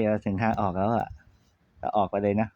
เดี๋ยวถึงทางออกแล้วอะก็ออกไปเลยนะ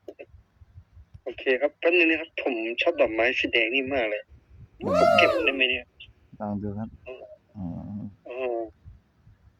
โอเคครับแป๊บนึงนะครับ ผมชอบดอกไม้สีแดงนี่มากเลยผมเก็บมันได้ไหมเนี่ยลองดูครับอืมโอ้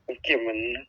ผมเก็บมันนะ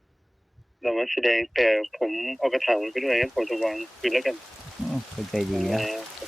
ดอกไม้สีแดงแต่ผมเอากระถางมันไปด้วยงั้นผมจะวางคืนแล้วกันอืมเป็นใจดีนะ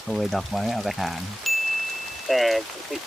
โรยดอกไม้เอากระถางแต่คุณ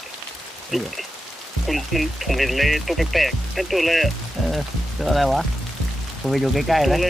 คุณมันผมเห็นเลยตัวแปลกๆนั่นตัวอะไรอะเออตัวอะไรวะกูไปดูใกล้ๆตัวแล้ว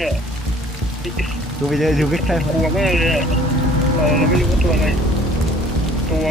อะไรอะกูไปเดินดูใกล้ๆกมันลัวมากเลยอะเราเราไม่รู้ว่าตัวอะไร ตัว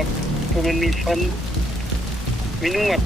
ตัวมันมีฟันมีหนวด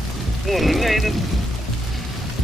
หนวดหรือไงนั่น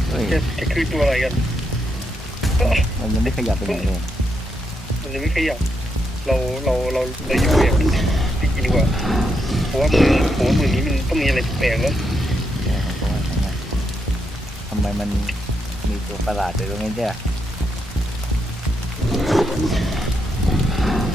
เฮ้ยจะจะคือตัวอะไรกันมันยังไม่ขยับไปไหนเลยมันยังไม่ขยับเราเราเราเราอยู่แบบจริงๆดีกว่าเพราะว่ามือผมว่ามือนี้มันต้องมีอะไรแปลกๆแล้วเดี๋ยวผมว่าทำไมทำไมมันมีตัวประหลาดอยู่ตรงนี้เนี่ย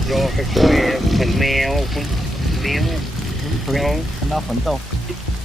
ย่อค่อยๆเหมือนแมวคุณแมวแมวข้างนอกฝนตก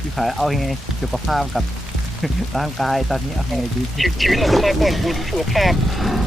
พี่ผายเอายังไงสุขภาพกับ ร่างกายตอนนี้เอายังไงดีชีวิตชีวิตเราต้องมาก่อนคุณสุขภาพ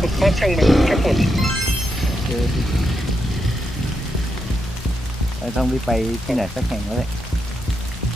สุขภาพช่างมันแค่ผลเจอดิเราต้องรีบไปที่ไหนสักแห่งแล้วแหละ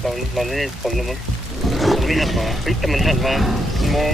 เราเราไม่ได้ผลแล้วมั้งมันไม่หันมาเฮ้ยแต่มันหันมามันมอง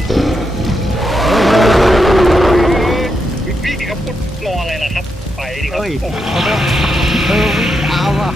วิ่งดิครับคุณรออะไรล่ะครับ ไปดิครับเฮ้ยโอ้โหเออวิ่งเอาอะ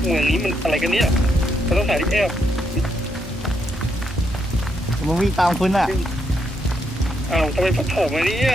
เมืองนี้มันอะไรกันเนี่ยเราต้องหาที่แอบมันวิ่งตามคุณอะอ้าวทำไมผมโผล่มาเนี่ย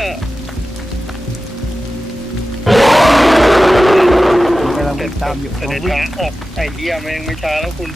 คุณกำลังแต่วิ่งตามอยู่แต่มันในวิ่งช้าออกไอเดียมันยังไม่ช้าแล้วคุณ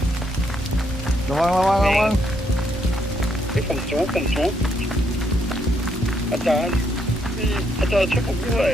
ระวังระวังระวังไอผมจู๊ผมจู๊ อาจารย์นี่อาจารย์ช่วยผมด้วย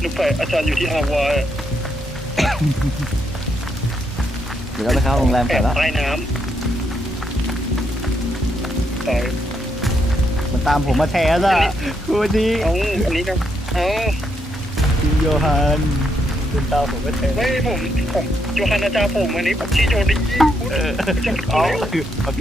หรือไปอาจารย์อยู่ที่ฮาวายเดี๋ยวเราไปเข้าโรงแรมแอก่อนบแล้วใต้น้ำตายมันตามผมมาแทนอะคุณดีเอาอันนี้นะเอาคุณโยฮันคุณตามผมมาแทนไม่ผมผมโยฮันอาจารย์ผมอันนี้ผมชื่อโจดีคุณเออจะอ๋อเอาโอเค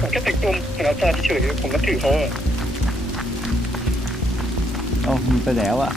ผมแค่แต่งตัวเหมือนอาจารย์เฉยๆผมก็ถือเขาอะเอามันไปแล้วอะ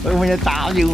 เฮ้ยมันจะตามอยู่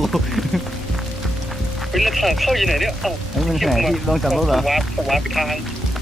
เป็นแล้วทางเข้าอยู่ไหนเนี่ยเอ้าเฮ้ยมันแหนที่ลงจากรถเหรอผมวาร์ปผมวาร์ปไปทาง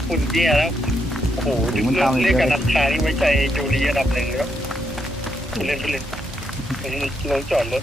คุณแย่แล้ว โอ้โหโอ้เรื่โหมันตามองอีกเรียกเยการอะนำทางนี่ไว้ใจโจลีอันดับหนึ่งเลยครับผู้เล่นผู้เล่นอันนี้มันลงจอดรถ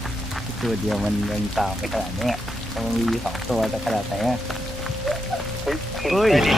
ตัวเดียวมันยังตามไปขนาดเนี้ยมันมีสองตัวจะขนาดไหนอะเฮ้ยคุณเฮ้ยได้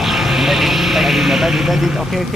ดิได้ดิได้ได้ดิดินได้ดินได้ดินโอเคโอเค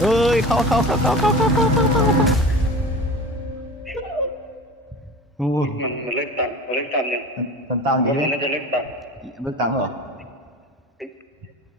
เฮ้ยเข้าเข้าเข้าเข้าเข้าเข้าเข้าเข้าเข้าโอ้ยมันมันเลิกตามมันเลิกตามยังมันตามอยู่ว่าเนี่มันยน่าจะเลิกตามเลิกตามเหรอ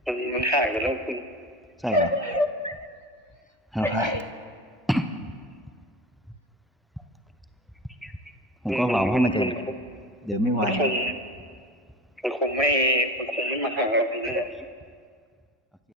มันมันหายไปแล้วคุณใช่เหรอเอาไปผมก็หวังว่ามันจะเดี๋ยวไม่ไหวมันคงมันคงไม่มันคงไม่มาหาเราในขณะนี้